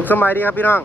สุขสมัยดีครับพี่น้อง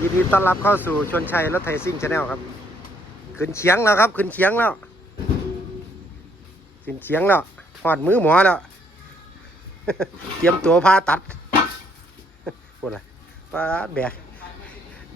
ยินดีต้อนรับเข้าสู่ชวนชัยรถไทยซิ่งชาแนลครับ ขึ้นเฉียงแล้วครับ ขึ้นเฉียงแล้วขึ้นเฉียงแล้วหอดมือหมอแล้ว เตรียมตัวผ่าตัดพูดอะไรป้าแบก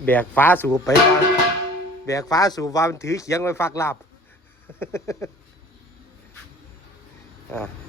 แบกฟ้าสูบไปว่าแบกฟ้าสูบวามันถือเขียงไว้ฟักลาบ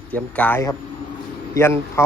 เตรียมกายครับ เปลี่ยนเผา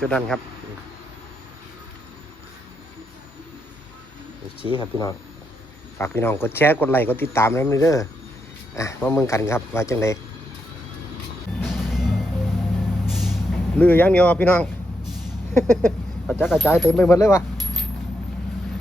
ชุดนั้นครับนี่ ชี้ครับพี่น้องฝากพี่น้องกดแชร์กดไลค์กดติดตามนะมิเด้ออะมาเมืองกันครับว่าจังไดลืออย่างเดียวครับพี่น้องกระจัดกระจายเต็มไปหมดเลยวะ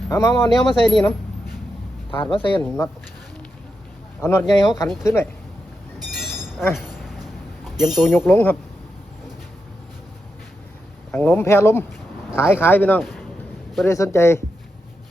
เอามาเอาเนี้ยมาใส่นี่น้ำถาดมาใส่นน็อตเอาน็อตใหญ่เขาขันขึ้นหน่อยอะเตรียมตัวยกลงครับทางล้มแพ้ล้มขายขายพี่น้องไม่ได้สนใจ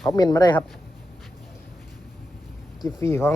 เขาเมนมาได้ครับ กิฟฟรีของ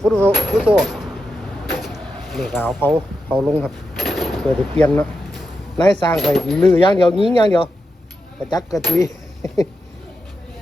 ฟุตโซฟุตโซนี่ก็เอาเผาเผาลงครับเพื่อจะเปลี่ยนเนาะนายสร้างไปลืออย่างเดียวยิงอย่างเดียวกระจักกระจุย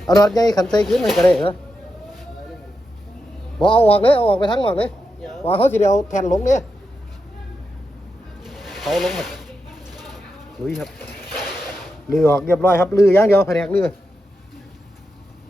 เอาน็อตใหญ่ขันใส่ขึ้นให้ก็ได้เหรอบอกเอาออกเลยเอาออกไปทั้งออกเลยว่าเขาสิเดียวแผ่นลงเนี่ยเขาลงหมาลุยครับ ลือออกเรียบร้อยครับลืออย่างเดียวแผนกลือ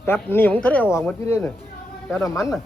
แป๊บนี่ผมทะเลออกหมดอยู่เลยเนี่ยแป๊บน้ำมันน่ะ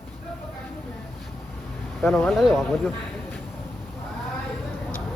แป๊บน้ำมันทะเลออกหมดอยู่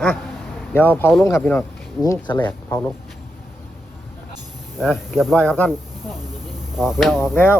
อะเดี๋ยวเผาลงครับพี่น้องนี่สลัดเผาลงอะเรียบร้อยครับท่าน ออกแล้วออกแล้ว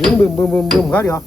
ยิงบึมบึมบึมบึมเขาเดี๋ยว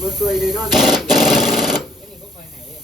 มันตัวเลยนอนอันนี้ก็ไปไหนเลย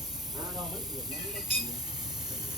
ลองมันเกิดมันไม่เสีย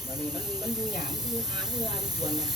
วันนี้มันมันอยู่อย่างคือหาเรือทุกคนนะ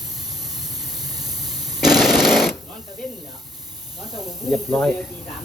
นอนตะเว้นเหรอนอนตะวันตีสาม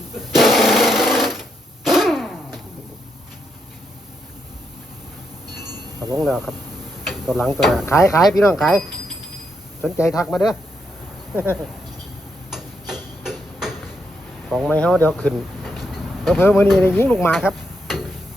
เอาลงแล้วครับ ตัวหลังตัวหน้าขายขายพี่น้องขาย สนใจทักมาเด้อของไม่เฮาเดี๋ยวขึ้น เพิ่มมือนี้ได้ยิงลูกหมาครับ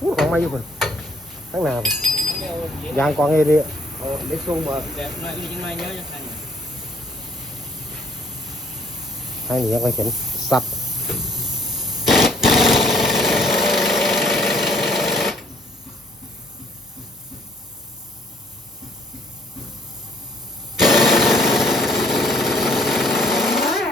อู้ของม่อยู่คนข้งหนาพุ่นยางกองเอเดียเอาเล็กส่งมาแบบน้อยมีจริงไหมเยอะจังไงให้หนีไปเห็นสัตว์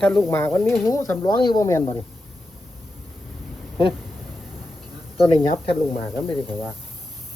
ถ้าลูกหมากมันมีหูสำร้องอยู่บ่แม่นบ่นี่ ตัวนี้ยับแค่ลูกหมากก็ไม่ได้ผมว่า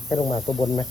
แค่ลูกหมากตัวบนไหม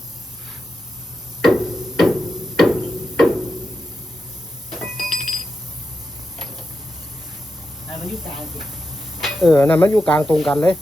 มันอยู่กลางสิเออนั่นมันอยู่กลางตรงกันเลย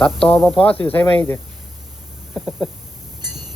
ตัดต่อมาพอสื่อใช่ไหมเดี๋ยว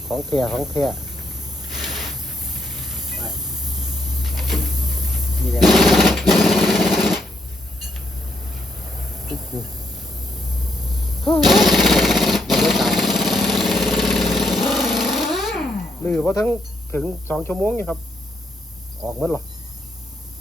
ของแค่ของแค่นี่แหละหรือว่าทั้งถึงสองชั่วโมงนี่ครับ ออกหมดหรอ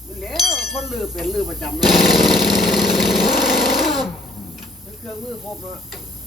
มันแล้วคนลือเป็นลือประจำเลยเครื่องมือครบแล้ว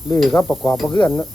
หรือก็ประกอบประเพื่อนเนอะ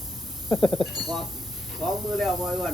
ครบสองมือแล้วบอยวัน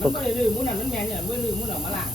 มันไม่ได้ลืมมุ้นอะมันแมนเนี่ยมือลืมมุ้นออกมาล่าง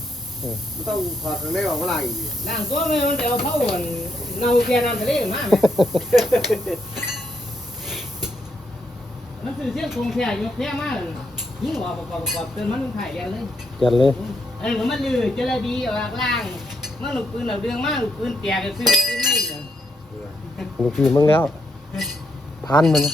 มันต้องถอดข้างในออกมาล่างอีกล่างตัวไม่มันเดี๋ยวเขาเนาแกน้ำทะเลมามันคือเสียงคงแค่ยกแค่มากยิงหัวประกอบประกอบเกินมันถ่ายยันเลยเกันเลยอันนี้มันลือเจรดีออกล่างมันลูกปืนเราเรื่องมากลูกปืนแตกก็ซื้อปืนไม่เหรอลูกพี่มึงแล้วพันมันนะ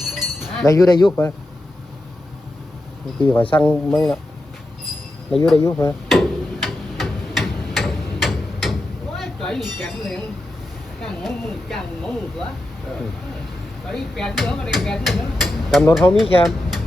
ได้อยุได้อยุมาลูกพี่คอยสั่งมึงละได้อยุได้อยุมาโอ้ยจ่อยนี่แปดเหลืองจ้างงมือจ้างงมือตัวจ่อยแปดเหลืองมาได้แปดเหลืองกำหนดเขามีแค่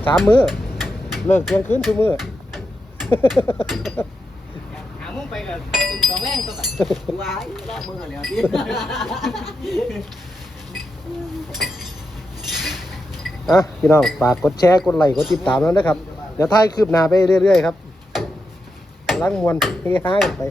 สามมื้อเลิกเที่ยงคืนทุกมื้อหามึงไปกับสองแรงตัวกันว้ายลอกมือแล้วที่อ อะพี่น้องฝากกดแชร์กดไลค์กดติดตามแล้วนะครับ เดี๋ยวท้ายคืบหน้าไปเรื่อยๆครับล้างมวลเฮฮากันไป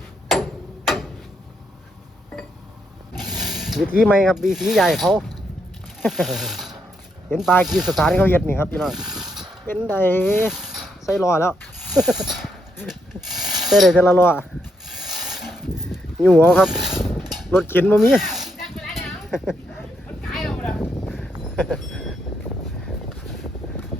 วิธีใหม่ครับวิธีใหญ่เขาเห็นปลากีสถานเขาเฮ็ดนี่ครับพี่น้องเป็นไดใส่รอแล้วใส่ได้แต่ละรออยู่หัวครับรถเข็นมามี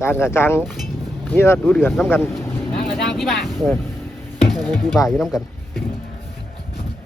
สร้างกับจังนี่ละดูเดือดน้ำกันนางกระด้างที่บ้านเออมีพี่บ่ายอยู่น้ำกัน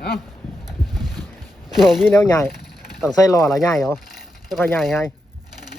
เอ้าโยมีแนวใหญ่ต้องใส่รอละใหญ่เหรอไม่ค่อยใหญ่ไง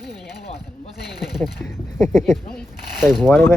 นี่มันยังรอดแต่บ่ใส่เลยเก็บลงอีกใส่หัวได้ไหม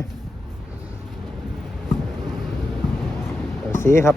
เอาสีครับ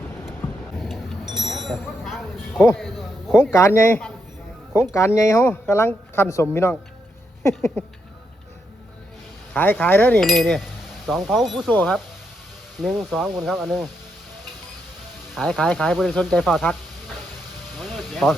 โคโครงการไงโครงการไงเขากำลังคันสมพี่น้อง ขายขายแล้วนี่นี่นี่สองเผาผู้โซ่ครับหนึ่งสองคนครับอันหนึงขายขายขายบริสนใจฝ่าทัก ขอ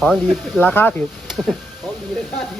ของดีราคาถือของดีเลยค่าดี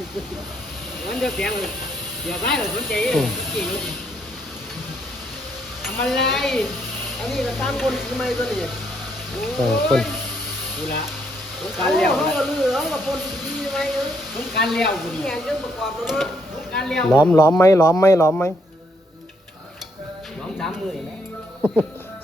มันเดือดเสียงเลยเดี๋ยวได้เลยสนใจอืมจริงทำอะไรอันนี้ก็ตามคนทำไมตัวนี้เออคนกูละต้องกาการรเลี้เลี้ยยววเขาก็ลือเขาก็คนดีไหมเออต้องการเลี้ยวกูนี่เนี่ยไงเรื่องประกอบแล้วเนาะต้องการ เลี้ยวล้อมล้อมไหมล้อมไหมล้อมไหมล้อมสามมือไหม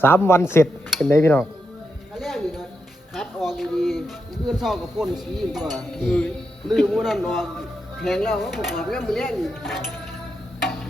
สามวันเสร็จเป็นไงพี่น้องอันแรกนี่ก็คัดออกดีๆเพื่อนเศร้ากับพ่นสีอยู่ตัวลือมือนั่นออกแข็งแล้วก็ประกอบแล้วมือแรกนี่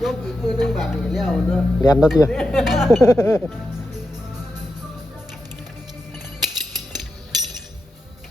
ยกอีกมือหนึงแบบนี้แล้วเด้อเรียนแล้วเดียว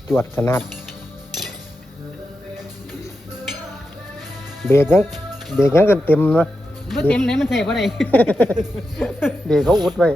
จวดขนาดเบรกยัง เบรกยังกันเต็มนะมันเต็มไหนมันใส่บ่ได้เบรกเขาอุดไว้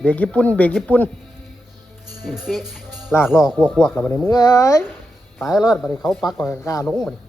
เบรกญี่ปุ่นเบรกญี่ปุ่นเป๊ะลากล้อควกควกๆแล้วบัดนี้มึงเอ้ยตายรอดบัดนี้เขาปักก่อนกล้าลงบัดนี้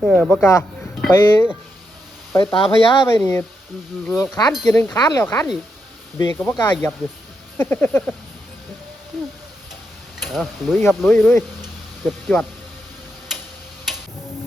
เออปากกล้าไป ไปตาพญาไปนี่ค้านเกียร์หนึ่งค้านแล้วค้านอีกเบรกก็ปากล้าเหยียบอยู่เอาลุยครับลุยลุยจดจวด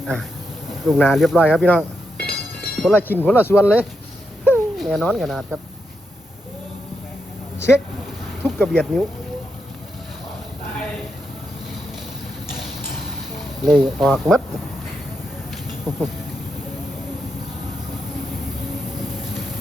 อะลูกนาเรียบร้อยครับพี่น้องคนละชิ้นคนละส่วนเลยแน่นอนขนาดครับ เช็คทุกกระเบียดนิ้วเลยออกมัด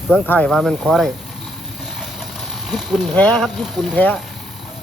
เฟืองไทยว่ามันคอได้ญี่ปุ่นแท้ครับ ญี่ปุ่นแท้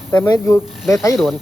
แต่ไม่อยู่ในไทยโดน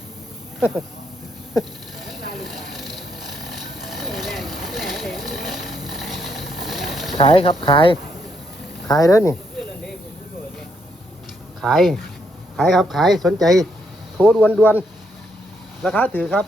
ขายครับขาย ขายเด้อนี่ ขาย ขายครับขายสนใจ โทรด่วนด่วนๆราคาถือครับ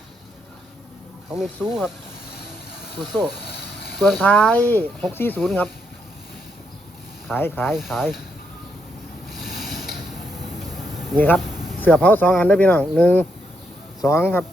ของมิซูครับซูโซ่ส่วนท้ายหกสี่ศูนย์ครับ ขายขายขาย นี่ครับ เสือเผาสองอันได้พี่น้องหนึ่งสองครับ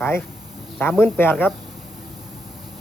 ขายสามหมื่นแปดครับ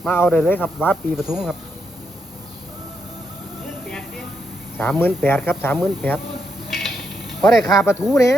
มาเอาได้เลยครับวัดปีปทุมครับ สามหมื่นแปดครับสามหมื่นแปดเพราะได้คาปลาทูเนี่ย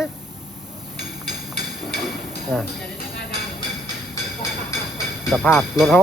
สภาพรถเขา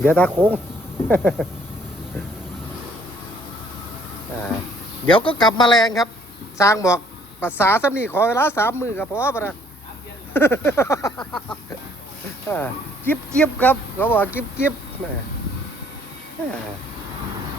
เดี๋ยวตาโค้งเดี๋ยวก็กลับมาแรงครับสร้างบอกภาษาสำนีขอเวลาสามมือกับพอปะนะจิบจิบครับเขาบอกจิบจิบ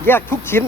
แยกทุกชิ้น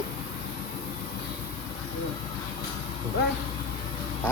ไป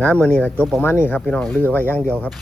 งานมือนี้ก็จบประมาณนี้ครับพี่น้องลือไว้อย่างเดียวครับ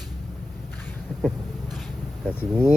แต่ทีนี้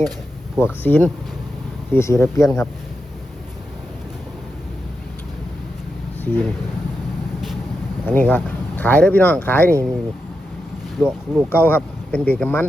พวกซีนที่สีได้เปลี่ยนครับซีนอันนี้ก็ขายเด้อพี่น้องขายนี่นี่ลูกลูกเก้าครับ เป็นเบรกกับมัน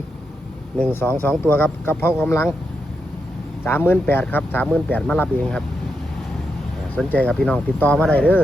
หนึ่งสองสองตัวครับกระเพรากำลังสามหมื่นแปดครับสามหมื่นแปดมารับเองครับ สนใจกับพี่น้องติดต่อมาได้เด้อ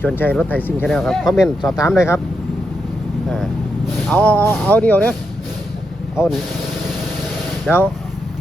ชวนชัยรถไถซิ่งชาแนลครับคอมเมนต์สอบถามได้ครับอ่าเอาเอาเอาเอาเดียวเนี่ยเอานี่เดี๋ยว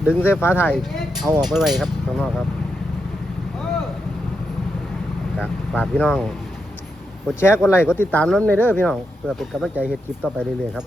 ดึงเส้นฟ้าไทยเอาออกไปไว้ครับข้างนอกครับครับฝากพี่น้องกดแชร์กดไลค์กดติดตามน้ำในเด้อพี่น้องเพื่อเป็นกำลังใจเฮ็ดคลิปต่อไปเรื่อยๆครับ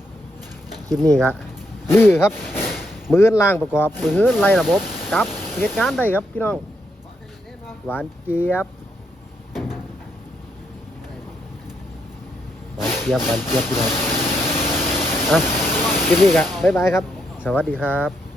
คลิปนี้ครับลือครับมือล่างประกอบมือไล่ระบบกับเหตุการณ์ได้ครับพี่น้อง หวานเจี๊ยบ หวานเจี๊ยบ หวานเจี๊ยบพี่น้องอะคลิปนี้ครับบ๊ายบายครับ สวัสดีครับ